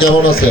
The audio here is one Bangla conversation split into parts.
কেমন আছে?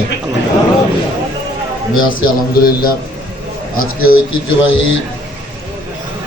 আমি আছি, আলহামদুলিল্লাহ। আজকে ঐতিহ্যবাহী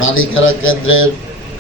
বালিখারা কেন্দ্রের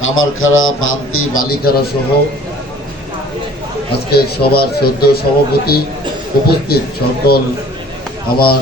কামারখাড়া বান্তি বালিখারা সহ আজকে সবার সদ্য সভাপতি উপস্থিত। সকল আমার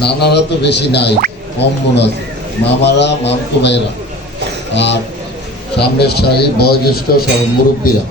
নানারা তো বেশি নাই, কম মনে আছে মামারা, মামতো ভাইয়েরা। আর সামনের সারি বয়োজ্যেষ্ঠ সব মুরব্বীরা।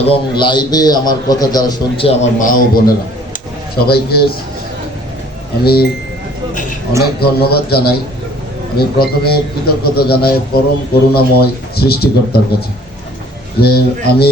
এবং লাইভে আমার কথা যারা শুনছে, আমার মা ও বোনেরা, সবাইকে আমি অনেক ধন্যবাদ জানাই। আমি প্রথমে কৃতজ্ঞতা জানাই পরম করুণাময় সৃষ্টিকর্তার কাছে, যে আমি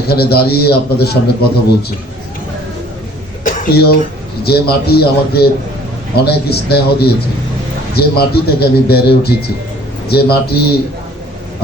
এখানে দাঁড়িয়ে আপনাদের সামনে কথা বলছি। প্রিয়, যে মাটি আমাকে অনেক স্নেহ দিয়েছে, যে মাটি থেকে আমি বেড়ে উঠেছি, যে মাটি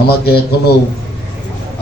আমাকে এখনও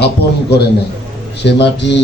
আপন করে নেয়। সে মাটি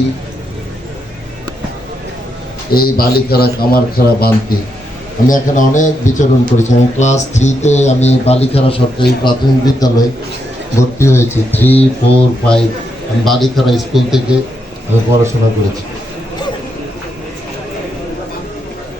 এই বালিকারা কামারখাড়া বান্তি। আমি এখানে অনেক বিচরণ করেছি। আমি ক্লাস থ্রিতে আমি বালিখারা সরকারি প্রাথমিক বিদ্যালয়ে ভর্তি হয়েছি। থ্রি ফোর ফাইভ আমি বালিখারা স্কুল থেকে আমি পড়াশোনা করেছি।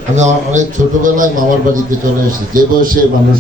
আমি অনেক ছোটোবেলায় মামার বাড়িতে চলে এসেছি। যে বয়সে মানুষ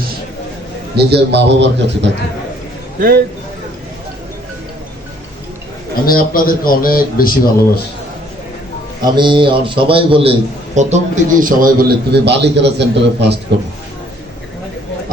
নিজের মা বাবার কাছে থাকে। আমি আপনাদেরকে অনেক বেশি ভালোবাসি। আমি আর সবাই বলে, প্রথম থেকেই সবাই বলে, তুমি বালিকারা সেন্টারে ফার্স্ট করো।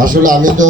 আসলে আমি তো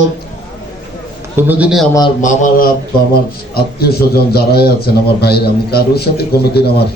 কোনোদিনই আমার মামারা আমার আত্মীয় স্বজন যারাই আছেন, আমার ভাইরা আমি কারোর সাথে কোনোদিন আমার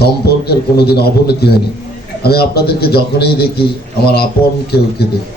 সম্পর্কের কোনোদিন অবনতি হয়নি। আমি আপনাদেরকে যখনই দেখি, আমার আপন কেউকে দেখি,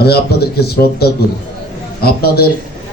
আমি আপনাদেরকে শ্রদ্ধা করি। আপনাদের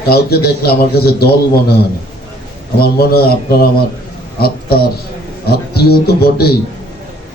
কাউকে দেখলে আমার কাছে দল মনে হয় না। আমার মনে হয় আপনারা আমার আত্মার আত্মীয় তো বটেই।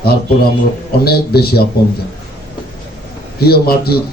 তারপর আমরা অনেক বেশি আপন যান প্রিয় মাটির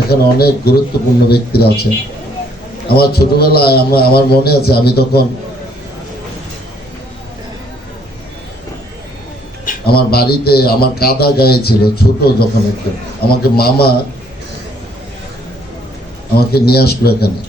এখানে অনেক গুরুত্বপূর্ণ ব্যক্তিরা আছেন। আমার ছোটবেলায় আমার আমার মনে আছে, আমি তখন আমার বাড়িতে আমার কাদা গায়ে ছিল, ছোট যখন একদম আমাকে মামা আমাকে নিয়ে আসলো এখানে।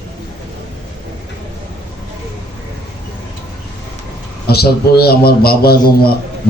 আসার পরে আমার বাবা এবং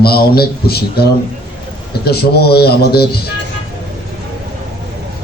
মা অনেক খুশি, কারণ একটা সময় আমাদের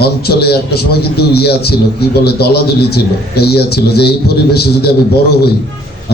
অঞ্চলে একটা সময় কিন্তু ইয়া ছিল, কি বলে দলাদলি ছিল ইয়া ছিল যে এই পরিবেশে যদি আমি বড় হই,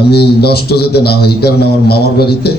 আমি নষ্ট যেতে না হই কারণ আমার মামার বাড়িতে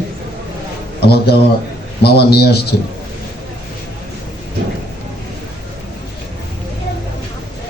আমাকে আমার মামা নিয়ে আসছিল।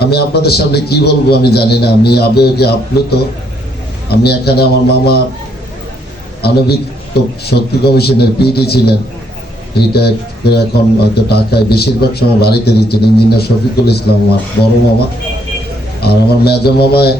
আমি আপনাদের সামনে কি বলব আমি জানি না, আমি আবেগে আপ্লুত, আমি এখানে আমার মামা আণবিক শক্তি কমিশনের পিডি ছিলেন। রিটায়ার করে এখন হয়তো ঢাকায় বেশিরভাগ সময় বাড়িতে দিচ্ছেন ইঞ্জিনিয়ার শফিকুল ইসলাম আমার বড় মামা। আর আমার মেজ মামায়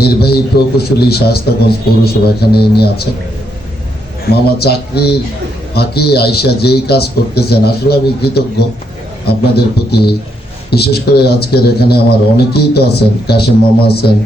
নির্বাহী প্রকৌশলী শাস্তাগঞ্জ পৌরসভা এখানে নিয়ে আছেন। মামা চাকরির ফাঁকে আইসা যেই কাজ করতেছেন, আসলে আমি কৃতজ্ঞ আপনাদের প্রতি। বিশেষ করে আজকের এখানে আমার অনেকেই তো আছেন, কাশেম মামা আছেন,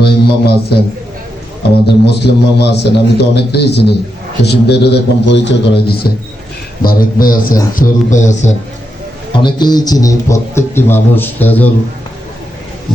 রহিম মামা আছেন আমাদের মুসলিম মামা আছেন, আমি তো অনেকটাই চিনি। জসিম ভাইরও এখন পরিচয় করে দিছে। ভারত ভাই আছেন, সোহেল ভাই আছেন। অনেকেই চিনি, প্রত্যেকটি মানুষ রেজল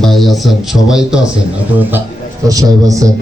ভাই আছেন, সবাই তো আছেন। ডাক্তার সাহেব আছেন,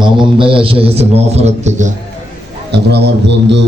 মামুন ভাই এসে গেছে নোয়াফারার থেকে। তারপর আমার বন্ধু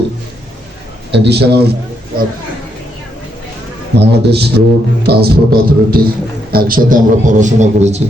additional Bangladesh road transport authority একসাথে আমরা পড়াশোনা করেছি।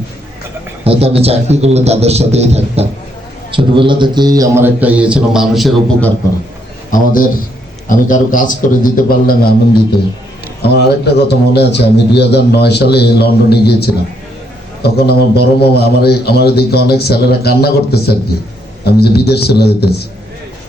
হয়তো আমি চাকরি করলে তাদের সাথেই থাকতাম। ছোটবেলা থেকেই আমার একটা ইয়ে ছিল মানুষের উপকার করা। আমাদের, আমি কারও কাজ করে দিতে পারলে আমি আনন্দিত। আমার আরেকটা কথা মনে আছে, আমি দুই নয় সালে লন্ডনে গিয়েছিলাম। তখন আমার বড় মামা আমার আমার দিকে অনেক ছেলেরা কান্না করতেছে আর কি। আমি যে বিদেশ চলে যেতেছি।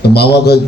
তো মামা কয়,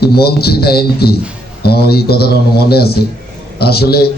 কি মন্ত্রী না এমপি? আমার এই কথাটা আমার মনে আছে। আসলে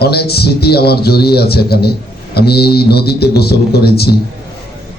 অনেক স্মৃতি আমার জড়িয়ে আছে এখানে। আমি এই নদীতে গোসল করেছি।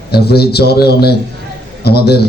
তারপরে এই চরে অনেক আমাদের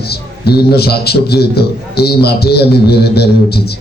বিভিন্ন শাকসবজি হইতো, এই মাঠে আমি বেড়ে বেড়ে উঠেছি।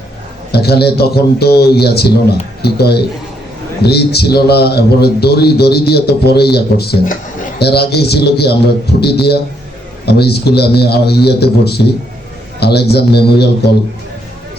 এখানে তখন তো ইয়া ছিল না, কি কয়, ব্রিজ ছিল না, এরপরে দড়ি দড়ি দিয়ে তো পরে ইয়া করছেন এর আগে ছিল কি, আমরা ফুটি দিয়া আমরা স্কুলে আমি ইয়েতে পড়ছি আলেকজান মেমোরিয়াল কল,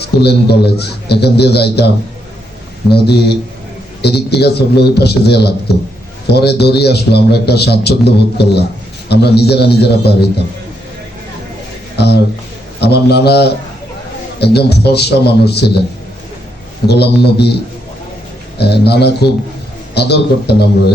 স্কুল অ্যান্ড কলেজ। এখান দিয়ে যাইতাম, নদী এদিক থেকে সব ওই পাশে যেয়ে লাগতো। পরে দড়ি আসলো, আমরা একটা স্বাচ্ছন্দ্য বোধ করলাম। আমরা নিজেরা নিজেরা হইতাম। আর আমার নানা একজন ফর্সা মানুষ ছিলেন, গোলাম নবী। নানা খুব আদর করতেন আমরা।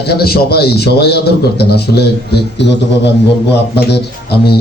এখানে সবাই সবাই আদর করতেন। আসলে ব্যক্তিগতভাবে আমি বলব, আপনাদের আমি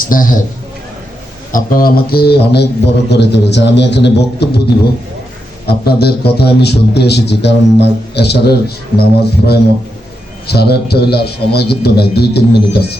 স্নেহের। আপনারা আমাকে অনেক বড় করে তুলেছেন আমি এখানে বক্তব্য দিব। আপনাদের কথা আমি শুনতে এসেছি, কারণ এশারের নামাজ প্রায় সাড়ে আটটা হইলে আর সময় কিন্তু নাই, দুই তিন মিনিট আছে।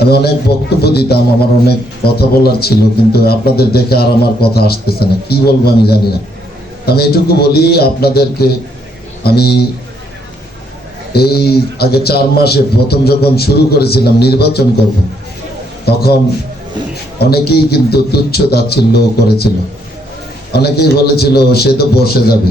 আমি অনেক বক্তব্য দিতাম, আমার অনেক কথা বলার ছিল, কিন্তু আপনাদের দেখে আর আমার কথা আসতেছে না, কি বলব আমি জানি না। আমি এটুকু বলি, আপনাদেরকে আমি এই আগে চার মাসে প্রথম যখন শুরু করেছিলাম নির্বাচন করব, তখন অনেকেই কিন্তু তুচ্ছ তাচ্ছিল্য করেছিল। অনেকেই বলেছিল, সে তো বসে যাবে।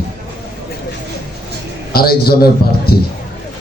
আরেকজনের প্রার্থী,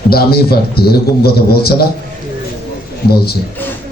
দামি প্রার্থী, এরকম কথা বলছে না? বলছে।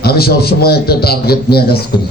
আমি সবসময় একটা টার্গেট নিয়ে কাজ করি।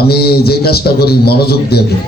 আমি যে কাজটা করি, মনোযোগ দিয়ে করি।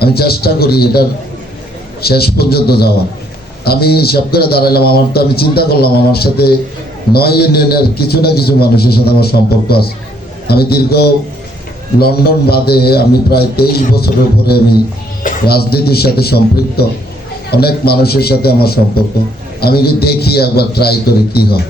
আমি চেষ্টা করি এটার শেষ পর্যন্ত যাওয়া আমি হিসাব করে দাঁড়ালাম আমার তো আমি চিন্তা করলাম, আমার সাথে নয় ইউনিয়নের কিছু না কিছু মানুষের সাথে আমার সম্পর্ক আছে। আমি দীর্ঘ লন্ডন বাদে আমি প্রায় তেইশ বছরের উপরে আমি রাজনীতির সাথে সম্পৃক্ত, অনেক মানুষের সাথে আমার সম্পর্ক। আমি কি দেখি একবার ট্রাই করি কি হয়।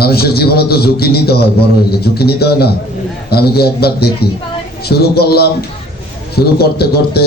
মানুষের জীবনে তো ঝুঁকি নিতে হয়, বড় হইলে ঝুঁকি নিতে হয় না? আমি কি একবার দেখি? শুরু করলাম। শুরু করতে করতে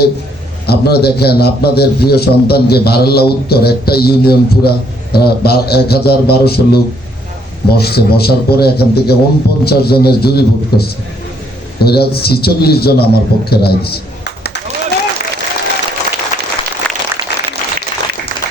আপনারা দেখেন, আপনাদের প্রিয় সন্তানকে বারাল্লা উত্তর, একটা ইউনিয়ন পুরা, তারা এক হাজার বারোশো লোক বসছে। বসার পরে এখান থেকে উনপঞ্চাশ জনের জুরি ভোট করছে। ছিচল্লিশ জন আমার পক্ষে রায় দিছে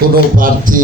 কোনো প্রার্থী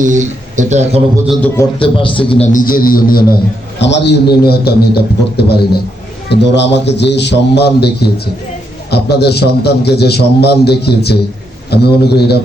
এটা এখনও পর্যন্ত করতে পারছে কিনা নিজের ইউনিয়নে আমার ইউনিয়নে হয়তো আমি এটা করতে পারি না কিন্তু ওরা আমাকে যে সম্মান দেখিয়েছে, আপনাদের সন্তানকে যে সম্মান দেখিয়েছে, আমি মনে করি এটা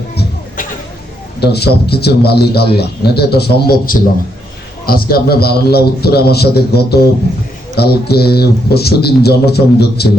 এটা সব কিছুর মালিক আল্লাহ। এটা এটা সম্ভব ছিল না। আজকে আপনার বারাল্লা উত্তরে আমার সাথে গত, কালকে পরশু দিন জনসংযোগ ছিল।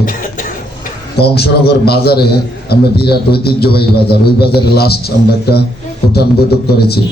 কংসনগর বাজারে আমরা বিরাট ঐতিহ্যবাহী বাজার। ওই বাজারে লাস্ট আমরা একটা উঠান বৈঠক করেছি।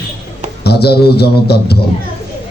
হাজারো জনতার ঢল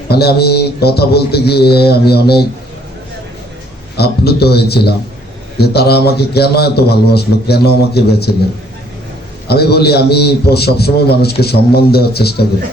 মানে আমি কথা বলতে গিয়ে আমি অনেক আপ্লুত হয়েছিলাম যে তারা আমাকে কেন এত ভালোবাসলো, কেন আমাকে বেছে নেন আমি বলি, আমি সবসময় মানুষকে সম্মান দেওয়ার চেষ্টা করি।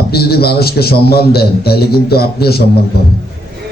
আপনি যদি মানুষকে সম্মান দেন তাহলে কিন্তু আপনিও সম্মান পাবেন।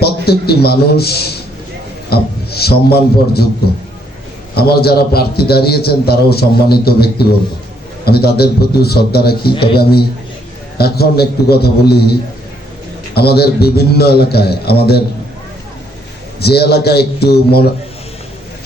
প্রত্যেকটি মানুষ সম্মান পাওয়ার যোগ্য। আমার যারা প্রার্থী দাঁড়িয়েছেন, তারাও সম্মানিত ব্যক্তিবর্গ। আমি তাদের প্রতিও শ্রদ্ধা রাখি, তবে আমি এখন একটু কথা বলি, আমাদের বিভিন্ন এলাকায়, আমাদের যে এলাকায় একটু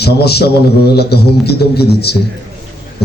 সমস্যা মনে করো ওই এলাকায় হুমকি ধমকি দিচ্ছে,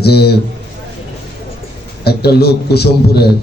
যে একটা লোক কুসুমপুরের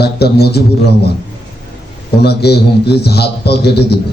ডাক্তার মজিবুর রহমান, ওনাকে হুমকি হাত পা কেটে দিবে।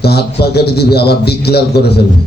তো হাত পা কেটে দিবে, আবার ডিক্লার করে ফেলবে।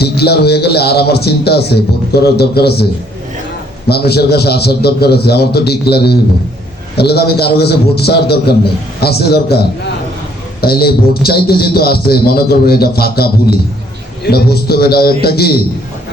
ডিক্লার হয়ে গেলে আর আমার চিন্তা আছে, ভোট করার দরকার আছে। মানুষের কাছে আসার দরকার আছে, আমার তো ডিক্লার হইব। তাহলে তো আমি কারও কাছে ভোট চাওয়ার দরকার নেই। আছে দরকার। তাইলে ভোট চাইতে যেহেতু আসছে মনে করবেন এটা ফাঁকা ভুলি। এটা বুঝতে হবে, এটা একটা কি?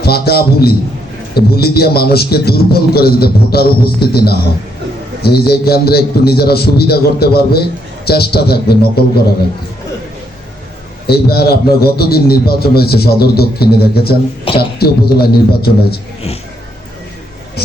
ফাঁকা ভুলি। ভুলি দিয়ে মানুষকে দুর্বল করে যাতে ভোটার উপস্থিতি না হয়। এই যে কেন্দ্রে একটু নিজেরা সুবিধা করতে পারবে, চেষ্টা থাকবে নকল করার কি। এইবার আপনার গতদিন নির্বাচন হয়েছে, সদর দক্ষিণে দেখেছেন? চারটি উপজেলায় নির্বাচন হয়েছে।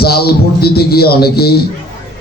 জাল ভোট দিতে গিয়ে অনেকেই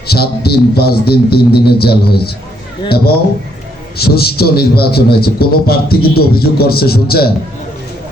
সাত দিন, পাঁচ দিন, তিন দিনের জেল হয়েছে এবং সুষ্ঠু নির্বাচন হয়েছে। কোনো প্রার্থী কিন্তু অভিযোগ করছে, শুনছেন?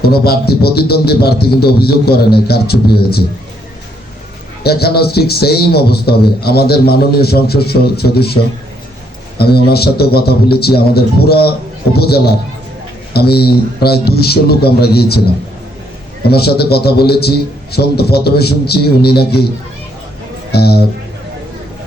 কোনো প্রার্থী, প্রতিদ্বন্দ্বী প্রার্থী কিন্তু অভিযোগ করে নাই, কারচুপি হয়েছে। এখানেও ঠিক সেম অবস্থা হবে। আমাদের মাননীয় সংসদ সদস্য, আমি ওনার সাথেও কথা বলেছি, আমাদের পুরা উপজেলার, আমি প্রায় দুইশো লোক আমরা গিয়েছিলাম। ওনার সাথে কথা বলেছি শুনতে প্রথমে শুনছি উনি নাকি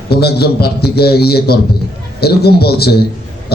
কোনো একজন প্রার্থীকে ইয়ে করবে। এরকম বলছে।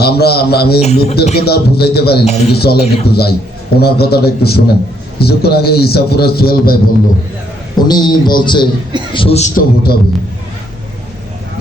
আমরা আমি লোকদেরকে তো আর বুঝাইতে পারি না, আমি চলেন একটু যাই। ওনার কথাটা একটু শোনেন। কিছুক্ষণ আগে ইসাপুরের সোহেল ভাই বলল, উনি বলছে, সুষ্ঠু ভোট হবে।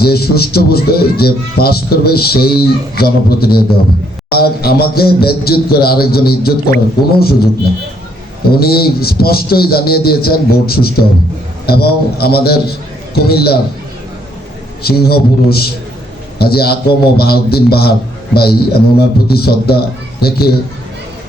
যে সুষ্ঠু বুঝবে যে পাস করবে, সেই জনপ্রতিনিধি হবে। আর আমাকে বেজ্জত করে আরেকজন ইজ্জত করার কোনো সুযোগ নেই। উনি স্পষ্টই জানিয়ে দিয়েছেন ভোট সুষ্ঠু হবে। এবং আমাদের কুমিল্লার সিংহ পুরুষ হাজি আকম ও বাহাউদ্দিন বাহার ভাই আমি ওনার প্রতি শ্রদ্ধা রেখে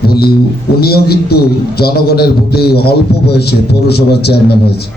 বলি, উনিও কিন্তু জনগণের ভোটে অল্প বয়সে পৌরসভার চেয়ারম্যান হয়েছে,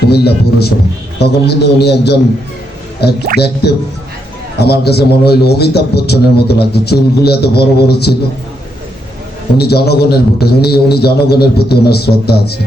কুমিল্লা পৌরসভা। তখন কিন্তু উনি একজন এক- দেখতে, আমার কাছে মনে হইল অমিতাভ বচ্চনের মতো লাগতো। চুলগুলি এত বড় বড় ছিল। উনি জনগণের ভোটে উনি উনি জনগণের প্রতি ওনার শ্রদ্ধা আছে,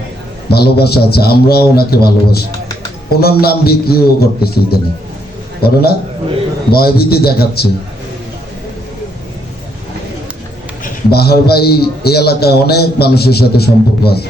ভালোবাসা আছে, আমরাও ওনাকে ভালোবাসি। ওনার নাম বিক্রিও করতেছি ইদানিং করে না? ভয়ভীতি দেখাচ্ছে। বাহার ভাই, এই এলাকায় অনেক মানুষের সাথে সম্পর্ক আছে।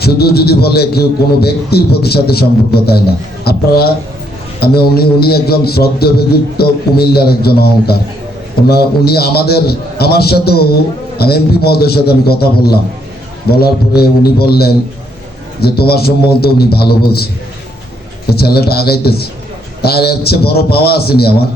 শুধু যদি বলে কেউ কোনো ব্যক্তির প্রতি সাথে সম্পর্ক, তাই না? আপনারা, আমি, উনি উনি একজন ব্যক্তিত্ব কুমিল্লার একজন অহংকার। উনি আমাদের, আমার সাথেও এমপি মহোদয়ের সাথে আমি কথা বললাম। বলার পরে উনি বললেন যে, তোমার সম্বন্ধে উনি ভালো বলছে। ছেলেটা আগাইতেছে। তার চেয়ে বড় পাওয়া আসেনি আমার।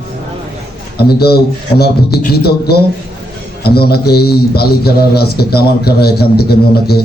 আমি তো ওনার প্রতি কৃতজ্ঞ। আমি ওনাকে এই বালিখানার আজকে কামারখানা এখান থেকে আমি ওনাকে,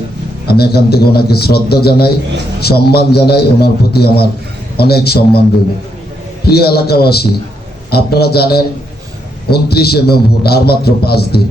আমি এখান থেকে ওনাকে শ্রদ্ধা জানাই, সম্মান জানাই। ওনার প্রতি আমার অনেক সম্মান রইল। প্রিয় এলাকাবাসী, আপনারা জানেন উনত্রিশে মে ভোট, আর মাত্র পাঁচ দিন।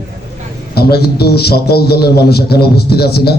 আমরা কিন্তু সকল দলের মানুষ এখানে উপস্থিত আছি না?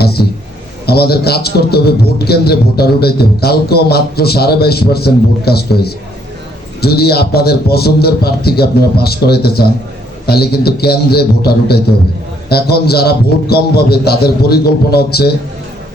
আছি। আমাদের কাজ করতে হবে ভোট কেন্দ্রে ভোটার উঠাইতে হবে। কালকেও মাত্র সাড়ে বাইশ পার্সেন্ট ভোট কাস্ট হয়েছে। যদি আপনাদের পছন্দের প্রার্থীকে আপনারা পাশ করাইতে চান, তাহলে কিন্তু কেন্দ্রে ভোটার উঠাইতে হবে। এখন যারা ভোট কম পাবে, তাদের পরিকল্পনা হচ্ছে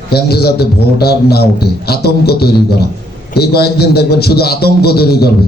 কেন্দ্রে যাতে ভোটার না ওঠে আতঙ্ক তৈরি করা। এই কয়েকদিন দেখবেন শুধু আতঙ্ক তৈরি করবে।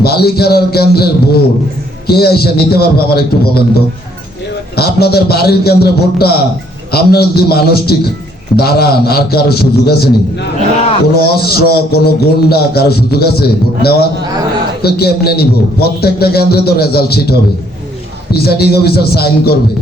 বালিখারার কেন্দ্রের ভোট কে আইসা নিতে পারবে আমার একটু বলেন তো? আপনাদের বাড়ির কেন্দ্রে ভোটটা আপনারা যদি মানুষটি দাঁড়ান, আর কারও সুযোগ আছে নি? কোনো অস্ত্র, কোনো গুন্ডা, কারও সুযোগ আছে ভোট নেওয়ার? তো কেমনে নিব? প্রত্যেকটা কেন্দ্রে তো রেজাল্ট শিট হবে। প্রিসাইডিং অফিসার সাইন করবে।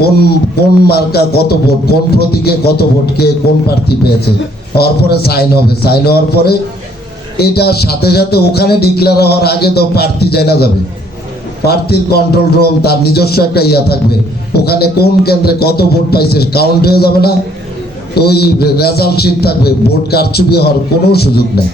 কোন কোন মার্কা কত ভোট, কোন প্রতীকে কত ভোট কে, কোন প্রার্থী পেয়েছে? হওয়ার পরে সাইন হবে। সাইন হওয়ার পরে এটা সাথে সাথে ওখানে ডিক্লেয়ার হওয়ার আগে তো প্রার্থী জানা যাবে। প্রার্থীর কন্ট্রোল রুম তার নিজস্ব একটা ইয়া থাকবে। ওখানে কোন কেন্দ্রে কত ভোট পাইছে কাউন্ট হয়ে যাবে না। ওই রেজাল্ট শিট থাকবে, ভোট কারচুপি হওয়ার কোনো সুযোগ নেই।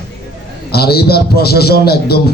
আর এইবার প্রশাসন একদম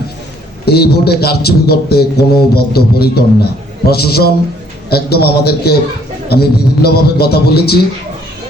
এই ভোটে কারচুপি করতে কোনো বদ্ধপরিকর না। প্রশাসন একদম আমাদেরকে, আমি বিভিন্নভাবে কথা বলেছি,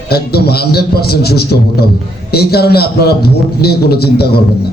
একদম হান্ড্রেড পার্সেন্ট সুষ্ঠু ভোট হবে। এই কারণে আপনারা ভোট নিয়ে কোনো চিন্তা করবেন না।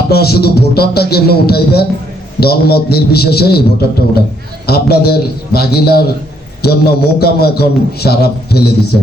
আপনারা শুধু ভোটারটা কেমনে উঠাইবেন দলমত নির্বিশেষে এই ভোটারটা উঠান আপনাদের বাগিনার জন্য মোকাম এখন সারা ফেলে দিচ্ছে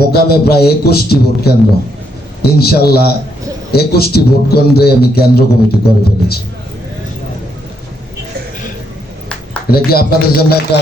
মোকামে প্রায় একুশটি ভোট কেন্দ্র। ইনশাল্লাহ একুশটি ভোট কেন্দ্রে আমি কেন্দ্র কমিটি করে ফেলেছি। এটা কি আপনাদের জন্য একটা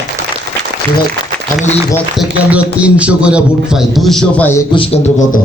আমি প্রত্যেক কেন্দ্র তিনশো করে ভোট পাই, দুইশো পাই, একুশ কেন্দ্র কত?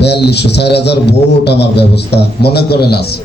বিয়াল্লিশশো। চার হাজার ভোট আমার ব্যবস্থা, মনে করেন আছে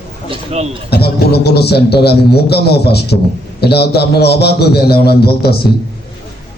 আবার কোনো কোনো সেন্টারে আমি মোকামেও ফার্স্ট হব। এটা হয়তো আপনারা অবাক হইবেন, এখন আমি বলতাছি।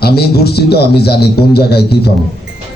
আমি ঘুরছি তো, আমি জানি কোন জায়গায় কি পাবো।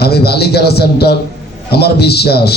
আমি বালিকারা সেন্টার আমার বিশ্বাস,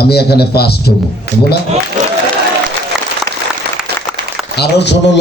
আমি এখানে ফার্স্ট হব। হব না? আরও সোনল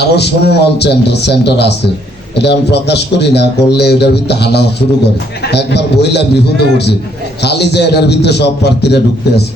আরও সোনল সেন্টার সেন্টার আছে। এটা আমি প্রকাশ করি না, করলে এটার ভিতরে হানা শুরু করে। একবার বইলাম বিপদে পড়ছি। খালি যে এটার ভিতরে সব প্রার্থীরা ঢুকতে আছে।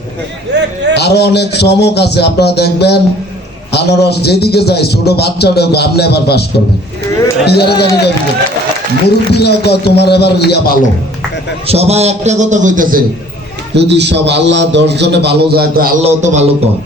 আরও অনেক চমক আছে, আপনারা দেখবেন। আনারস যেদিকে যায়, ছোট বাচ্চাটা আপনি এবার পাস করবেন। ইয়ারে জানি মুরব্বীরা তোমার এবার ইয়া ভালো। সবাই একটা কথা কইতেছে, যদি সব আল্লাহ দশজনে ভালো যায়, তো আল্লাহ তো ভালো কয়।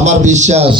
আমার বিশ্বাস,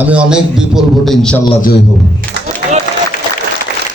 আমি অনেক বিপুল ভোটে ইনশাল্লাহ জয় হব।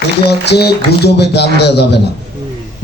কিন্তু হচ্ছে গুজবে গান দেওয়া যাবে না।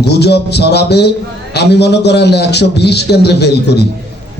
গুজব ছড়াবে, আমি মনে করেন একশো বিশ কেন্দ্রে ফেল করি।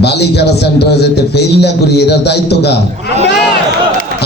বালিকারা সেন্টারে যেতে ফেল না করি, এরা দায়িত্ব কার?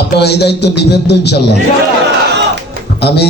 আপনারা এই দায়িত্ব নিবেন তো ইনশাল্লাহ। আমি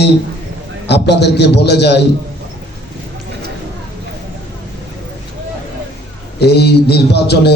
আপনাদেরকে বলে যাই, এই নির্বাচনে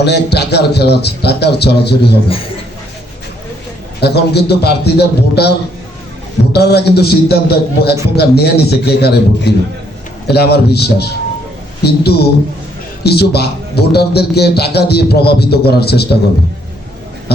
অনেক টাকার খেলা, টাকার ছড়াছড়ি হবে। এখন কিন্তু প্রার্থীদের ভোটার, ভোটাররা কিন্তু সিদ্ধান্ত এক প্রকার নিয়ে নিছে কে কারে ভোট দিবে। এটা আমার বিশ্বাস। কিন্তু কিছু ভোটারদেরকে টাকা দিয়ে প্রভাবিত করার চেষ্টা করবে।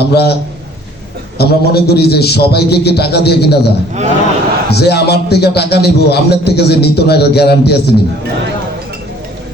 আমরা আমরা মনে করি যে সবাইকে কি টাকা দিয়ে কিনা যায়? যে আমার থেকে টাকা নিব আপনার থেকে যে নিত না এটা গ্যারান্টি আছে নি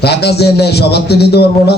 টাকা যে নেয়, সবার থেকে নিতে পারব না?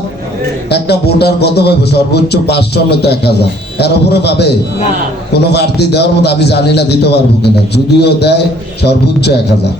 একটা ভোটার কত পাইবো? সর্বোচ্চ পাঁচশো নয়তো এক হাজার। এর উপরে পাবে? কোনো প্রার্থী দেওয়ার মতো আমি জানি না, দিতে পারব কিনা। যদিও দেয়, সর্বোচ্চ এক হাজার।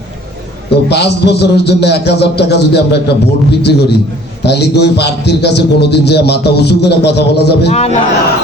তো পাঁচ বছরের জন্য এক হাজার টাকা যদি আমরা একটা ভোট বিক্রি করি তাহলে কি ওই প্রার্থীর কাছে কোনোদিন যে মাথা উঁচু করে কথা বলা যাবে?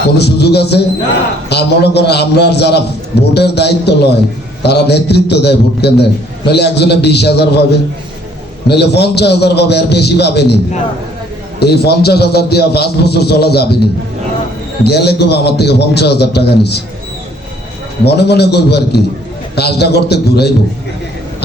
কোনো সুযোগ আছে? আর মনে করেন আমরা যারা ভোটের দায়িত্ব নয় তারা নেতৃত্ব দেয় ভোট কেন্দ্রে। নইলে একজনে বিশ হাজার পাবে নইলে পঞ্চাশ হাজার পাবে আর বেশি পাবেনি। এই পঞ্চাশ হাজার দিয়ে পাঁচ বছর চলা যাবেনি। গেলে কেউ আমার থেকে পঞ্চাশ হাজার টাকা নিচ্ছে। মনে মনে করব আর কি কাজটা করতে ঘুরাইবো।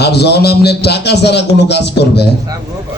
আর যখন আপনি টাকা ছাড়া কোনো কাজ করবে,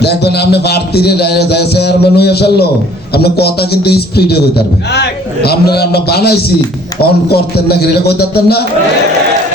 দেখবেন আপনি বাড়তিরে চেয়ারম্যান হয়ে সারলো আপনার কথা কিন্তু স্পিডে হইতে পারবে। আপনারা, আমরা বানাইছি অন করতেন না এটা কই পারতেন না?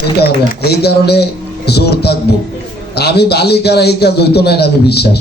এটা হবে এই কারণে জোর থাকব। আমি বালিকারা এই কাজ হইতো না আমি বিশ্বাস।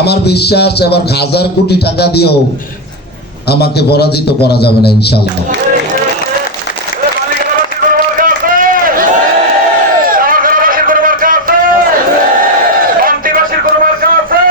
আমার বিশ্বাস, এবার হাজার কোটি টাকা দিয়েও আমাকে পরাজিত করা যাবে না ইনশাল্লাহ মালিকানাবাসী কোনো মার্কা আছে? শাহজাহানাবাসীর কোনো মার্কা আছে? মন্ত্রীবাসীর কোনো মার্কা আছে?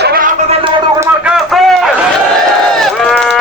সবাই হাতে তুলতে বলতে কোনো মার্কা আছে?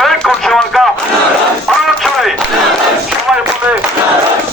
এই কোন সে মার্কা? আরও ছয়। সবাই বলে,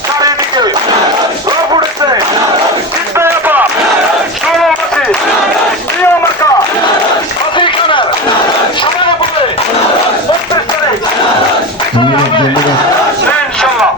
চারিদিকে রব উঠেছে। চিন্তায় আপা, ষোলোবাসী, প্রিয় মার্কা, হাসি খানের, সবাই বলে, বত্রিশ তারিখ, ইনশাল্লাহ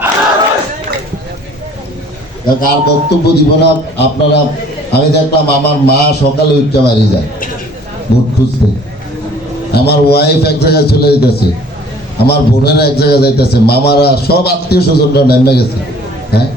আর বক্তব্য দিব না, আপনারা, আমি দেখলাম আমার মা সকালে উঠতে বাড়ি যায়, ভোট খুঁজতে। আমার ওয়াইফ এক জায়গায় চলে যেতেছে, আমার বোনেরা এক জায়গায় যাইতেছে, মামারা সব আত্মীয় স্বজনরা নেমে গেছে হ্যাঁ?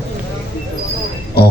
ও,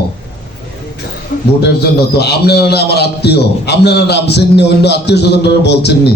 ভোটের জন্য তো আপনারা না আমার আত্মীয়, আপনারা নামছেন নি অন্য আত্মীয় স্বজনরা বলছেন নি।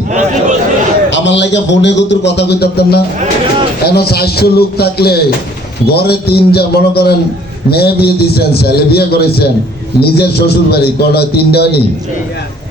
আমার লাগে ফোনে কুতুর কথা কইতাম না? কেন চারশো লোক থাকলে ঘরে তিনজন মনে করেন মেয়ে বিয়ে দিয়েছেন ছেলে বিয়ে করেছেন, নিজের শ্বশুর বাড়ি কটা, তিনটা হয়নি?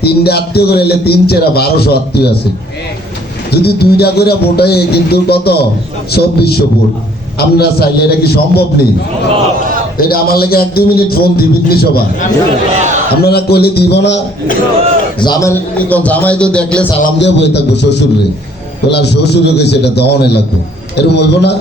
তিনটা আত্মীয় করে এলে তিন চেরা বারোশো আত্মীয় আছে। যদি দুইটা করে ভোটাই কিন্তু কত? চব্বিশশো ভোট। আমরা চাইলে এটা কি সম্ভব নেই? এটা আমার লাগে এক দুই মিনিট ফোন দিবেন নি সবাই আপনারা কইলে দিব না। জামাই জামাই তো দেখলে সালাম দিয়ে বই থাকব শ্বশুরে। বলে আর শ্বশুরে কইছে এটা দহনে লাগবে। এরকম হইব না।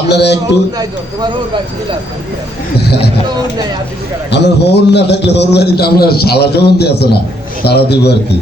আপনারা একটু আপনার না থাকলে বাড়িতে আপনার সম্বন্ধে আছে না তারা দিব আর কি।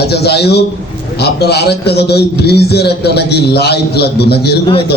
আচ্ছা যাই হোক আপনার আরেকটা কথা ওই ব্রিজের একটা নাকি লাইট লাগবে নাকি এরকম তো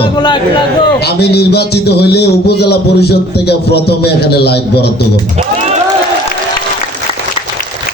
আমি নির্বাচিত হইলে উপজেলা পরিষদ থেকে প্রথমে এখানে লাইট বরাদ্দ করব।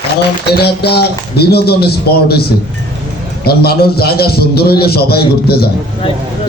কারণ এটা একটা বিনোদন স্পট হয়েছে কারণ মানুষ জায়গা সুন্দর হইলে সবাই ঘুরতে যায়।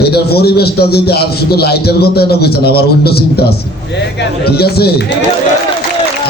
এটার পরিবেশটা যদি আর শুধু লাইটের কথা না বুঝছেন আমার অন্য চিন্তা আছে। ঠিক আছে?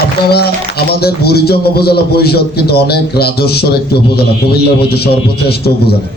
আপনারা আমাদের বুড়িচং উপজেলা পরিষদ কিন্তু অনেক রাজস্বর একটি উপজেলা, কুমিল্লার মধ্যে সর্বশ্রেষ্ঠ উপজেলা।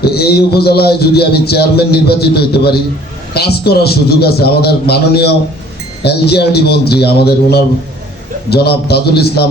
তো এই উপজেলায় যদি আমি চেয়ারম্যান নির্বাচিত হইতে পারি, কাজ করার সুযোগ আছে। আমাদের মাননীয় এলজিআরডি মন্ত্রী, আমাদের ওনার জনাব তাজুল ইসলাম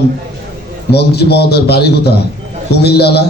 মন্ত্রী মহোদয়ের বাড়ি কোথায়? কুমিল্লা না?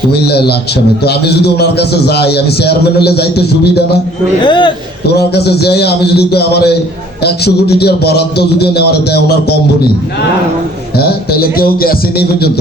কুমিল্লায় লাকসামে তো আমি যদি ওনার কাছে যাই, আমি চেয়ারম্যান হলে যাইতে সুবিধা না? ওনার কাছে যাই, আমি যদি আমার একশো কোটি টাকার বরাদ্দ যদি নেওয়ার দেয়, ওনার কম বলি হ্যাঁ? তাহলে কেউ গেছে নেই পর্যন্ত?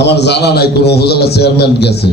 আমার জানা নাই, কোন উপজেলা চেয়ারম্যান গেছে।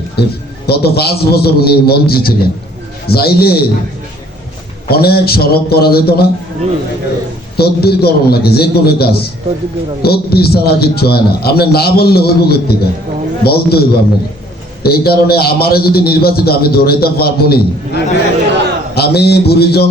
গত পাঁচ বছর উনি মন্ত্রী ছিলেন। যাইলে অনেক সড়ক করা যেত না? তদবির করণ লাগে যে কোনো কাজ। তদবির ছাড়া কিচ্ছু হয় না। আপনি না বললে হইব থেকে বলতে হইব আপনাকে। এই কারণে আমারে যদি নির্বাচিত, আমি দৌড়াইতে পারব নি। আমি বুড়িচং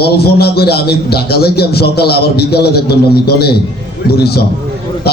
গল্প না করে আমি ঢাকা যাই আমি সকালে আবার বিকালে দেখবেন আমি কনে বুড়িচং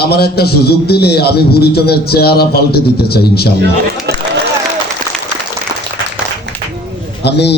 আমার একটা সুযোগ দিলে আমি বুড়িচংয়ের চেহারা পাল্টে দিতে চাই ইনশাল্লাহ আমি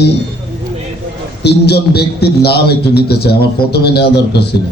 তিনজন ব্যক্তির নাম একটু নিতে চাই, আমার প্রথমে নেওয়া দরকার ছিল।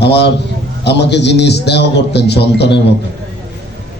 আমার, আমাকে যিনি স্নেহ করতেন সন্তানের মতো।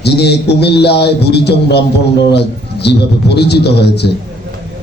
যিনি এই কুমিল্লায় বুড়িচং ব্রাহ্মণরা যেভাবে পরিচিত হয়েছে,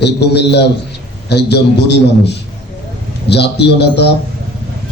এই কুমিল্লার একজন গুণী মানুষ, জাতীয় নেতা,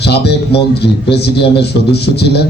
সাবেক মন্ত্রী, প্রেসিডিয়ামের সদস্য ছিলেন,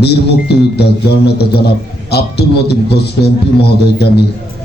বীর মুক্তিযোদ্ধা জননেতা জনাব আব্দুল মতিন খসরু, এমপি মহোদয়কে আমি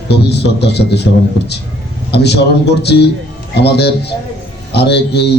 গভীর শ্রদ্ধার সাথে স্মরণ করছি। আমি স্মরণ করছি আমাদের আরেক এই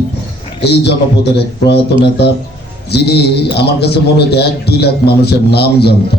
এই জনপদের এক প্রয়াত নেতা, যিনি আমার কাছে মনে হতো এক দুই লাখ মানুষের নাম জানত।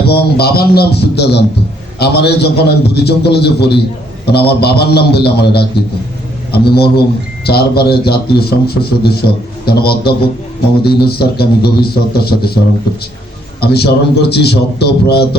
এবং বাবার নাম শুদ্ধা জানতো। আমার এই যখন আমি বুদ্ধিচম কলেজে পড়ি, তখন আমার বাবার নাম বলে আমার ডাক দিত। আমি মরহুম চারবারের জাতীয় সংসদ সদস্য কেন অধ্যাপক মোহাম্মদ ইনুস স্যারকে আমি গভীর শ্রদ্ধার সাথে স্মরণ করছি। আমি স্মরণ করছি সত্য প্রয়াত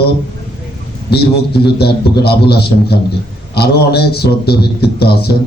বীর মুক্তিযোদ্ধা অ্যাডভোকেট আবুল হাসেম খানকে। আরও অনেক শ্রদ্ধেয় ব্যক্তিত্ব আছেন।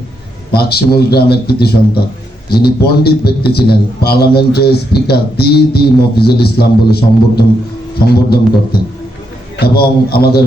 মাকসিমুল গ্রামের কৃতি সন্তান, যিনি পণ্ডিত ব্যক্তি ছিলেন। পার্লামেন্টের স্পিকার দি দি মফিজুল ইসলাম বলে সম্বোধন সম্বোধন করতেন। এবং আমাদের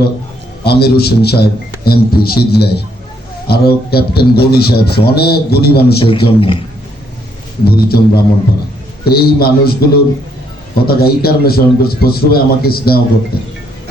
আমির হোসেন সাহেব, এমপি শীতলাই আরও ক্যাপ্টেন গনি সাহেব অনেক গণী মানুষের জন্ম বুড়িচম ব্রাহ্মণপাড়া। এই মানুষগুলোর কথা এই কারণে স্মরণ করছি খসরুভাই আমাকে স্নেহ করতেন।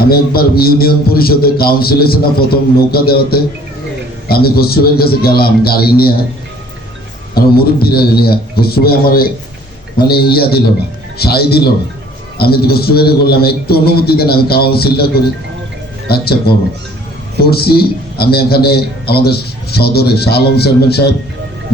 আমি একবার ইউনিয়ন পরিষদে কাউন্সিলে ছিলাম প্রথম নৌকা দেওয়াতে আমি খসরুভাইয়ের কাছে গেলাম, গাড়ি নিয়ে আর মুরব্বীরা নিয়ে খসরুভাই আমার মানে ইয়া দিল না সাই দিল না। আমি খসরুভাইকে বললাম একটু অনুমতি দেন, আমি কাউন্সিলটা করি। আচ্ছা করো করছি। আমি এখানে আমাদের সদরে শাহ আলম চেয়ারম্যান সাহেব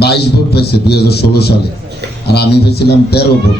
বাইশ ভোট পাইছে দুই হাজার ষোলো সালে, আর আমি পেয়েছিলাম তেরো ভোট।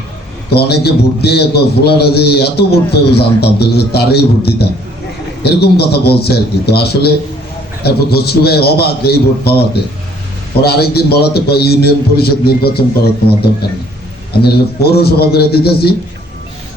তো অনেকে ভোট দিয়ে ফোলারা যে এত ভোট পাবে জানতাম, তাহলে তারই ভোট দিতাম। এরকম কথা বলছে আর কি। তো আসলে এরপর খসরু ভাই অবাক এই ভোট পাওয়াতে। পরে আরেকদিন বলাতে ইউনিয়ন পরিষদ নির্বাচন করার তোমার দরকার নেই। আমি পৌরসভা করে দিতেছি।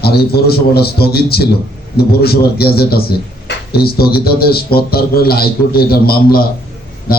আর এই পৌরসভাটা স্থগিত ছিল, কিন্তু পৌরসভার গ্যাজেট আছে। এই স্থগিতাদেশ প্রত্যাহার করলে হাইকোর্টে এটার মামলা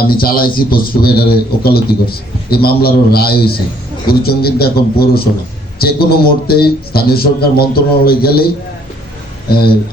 আমি চালাইছি খসরু এটারে ওকালতি করছে। এই মামলারও রায় হয়েছে পরিচয় কিন্তু এখন পৌরসভা। যে কোনো মুহূর্তে স্থানীয় সরকার মন্ত্রণালয়ে গেলেই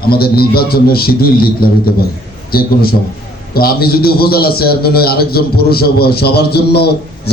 আমাদের নির্বাচনের শিডিউল ডিক্লেয়ার হতে পারে, যে কোনো সময়। তো আমি যদি উপজেলা চেয়ারম্যান হই, আরেকজন পৌরসভা, সবার জন্য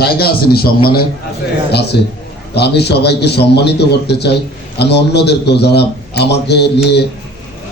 জায়গা আসেনি সম্মানে আছে। তো আমি সবাইকে সম্মানিত করতে চাই। আমি অন্যদেরকেও যারা আমাকে নিয়ে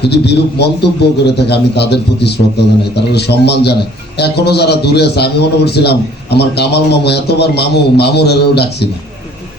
যদি বিরূপ মন্তব্য করে থাকে আমি তাদের প্রতি শ্রদ্ধা জানাই তারা সম্মান জানাই এখনও যারা দূরে আছে আমি মনে করছিলাম আমার কামাল মামু এতবার মামু মামুর এরাও ডাকছি না।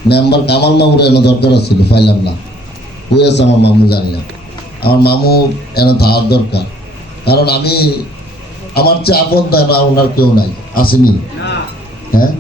মেম্বার কামাল মামুর এনে দরকার ছিল পাইলাম না। কই আছে আমার মামু জানি না। আমার মামু এনে ধার দরকার। কারণ আমি আমার চেয়ে আপদ তাই না ওনার কেউ নাই। আসেনি? হ্যাঁ?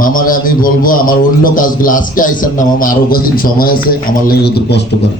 মামারে আমি বলব, আমার অন্য কাজগুলো আজকে আইসেন না, মামা, আরও কদিন সময় আছে, আমার লেগে ওদের কষ্ট করে।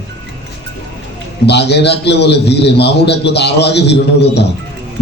বাঘে ডাকলে বলে ভিড়ে মামু ডাকলে তো আরও আগে ফিরানোর কথা।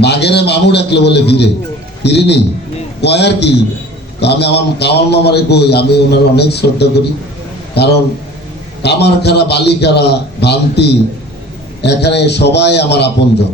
বাঘেরে মামু ডাকলে বলে ভিড়ে ফিরিনি? কয় আর কি? আমি আমার কামার মামারে কই, আমি ওনার অনেক শ্রদ্ধা করি। কারণ কামার খারা বালিকারা ভান্তি, এখানে সবাই আমার আপনজন।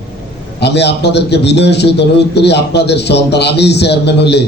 আমি আপনাদেরকে বিনয়ের সহিত অনুরোধ করি, আপনাদের সন্তান, আমি চেয়ারম্যান হলে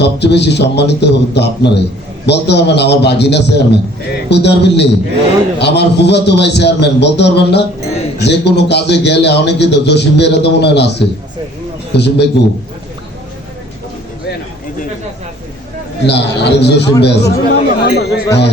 সবচেয়ে বেশি সম্মানিত তো আপনারাই। বলতে পারবেন আমার বাগিনা চেয়ারম্যান কইতে পারবেন নি? আমার ফুফাতো ভাই চেয়ারম্যান বলতে পারবেন না? যে কোনো কাজে গেলে অনেকে তো জসিম ভাইয়েরা তো মনে হয় আছে। জসিম ভাই কু? না আরেক জসিম ভাই আছে। হ্যাঁ।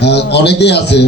হ্যাঁ, অনেকেই আছে।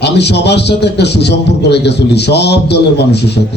আমি সবার সাথে একটা সুসম্পর্ক রেখে চলি সব দলের মানুষের সাথে।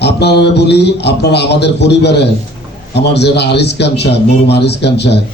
আপনারা বলি আপনারা আমাদের পরিবারের আমার যারা আরিস খান সাহেব মরুম আরিস খান সাহেব,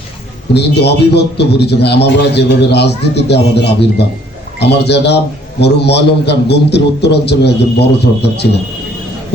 উনি কিন্তু অবিভক্ত পরিচয়। আমরা যেভাবে রাজনীতিতে আমাদের আবির্ভাব। আমার যেটা মরুম ময়লন খান গুমতির উত্তরাঞ্চলের একজন বড় সরকার ছিলেন।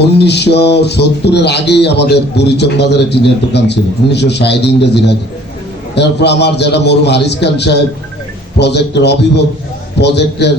উনিশশো সত্তরের আগেই আমাদের পরিচম বাজারে টিনের দোকান ছিল, উনিশশো ষাট ইংরেজির আগে। এরপর আমার যারা মরুম হারিস খান সাহেব প্রজেক্টের অভিভাবক প্রজেক্টের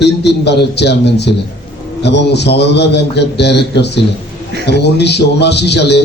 তিন তিনবারের চেয়ারম্যান ছিলেন এবং সমবায় ব্যাংকের ডাইরেক্টর ছিলেন। এবং উনিশশো উনআশি সালে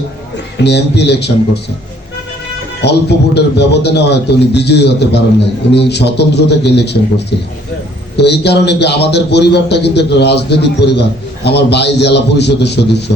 উনি এমপি ইলেকশন করছেন। অল্প ভোটের ব্যবধানে হয়তো উনি বিজয়ী হতে পারেন নাই। উনি স্বতন্ত্র থেকে ইলেকশন করছিলেন। তো এই কারণে আমাদের পরিবারটা কিন্তু একটা রাজনৈতিক পরিবার? আমার ভাই জেলা পরিষদের সদস্য।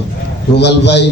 রুমেল ভাই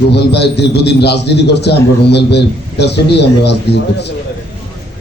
রুমেল ভাই দীর্ঘদিন রাজনীতি করছে, আমরা রুমেল ভাইয়ের পেছনেই আমরা রাজনীতি করছি।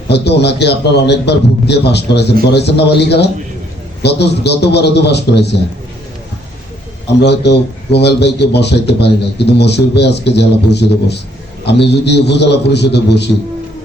হয়তো ওনাকে আপনার অনেকবার ভোট দিয়ে পাশ করাইছেন। করাইছেন না বালিকারা গত, গতবারও তো পাশ করাইছেন। আমরা হয়তো রুমেল ভাইকে বসাইতে পারি না কিন্তু মশুর ভাই আজকে জেলা পরিষদে বসছে। আমি যদি উপজেলা পরিষদে বসি,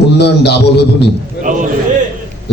উন্নয়ন ডাবল হইব নি?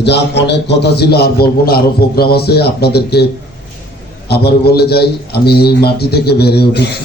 যা অনেক কথা ছিল, আর বলব না, আরও প্রোগ্রাম আছে, আপনাদেরকে আবার বলে যাই, আমি এই মাটি থেকে বেড়ে উঠেছি।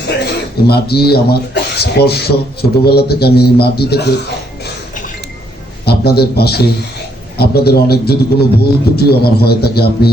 এই মাটি আমার স্পর্শ। ছোটবেলা থেকে আমি এই মাটি থেকে আপনাদের পাশে আপনাদের অনেক যদি কোনো ভুল ত্রুটিও আমার হয়, তাকে আপনি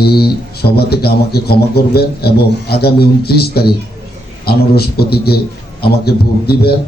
সভা থেকে আমাকে ক্ষমা করবেন এবং আগামী উনত্রিশ তারিখ আনারস প্রতীকে আমাকে ভোট দিবেন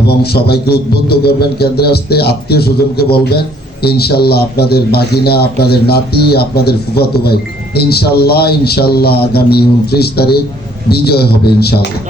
এবং সবাইকে উদ্বুদ্ধ করবেন কেন্দ্রে আসতে, আত্মীয় স্বজনকে বলবেন, ইনশাল্লাহ আপনাদের বাগিনা, আপনাদের নাতি, আপনাদের ফুফাতো ভাই, ইনশাল্লাহ ইনশাল্লাহ আগামী উনত্রিশ তারিখ বিজয় হবে, ইনশাল্লাহ।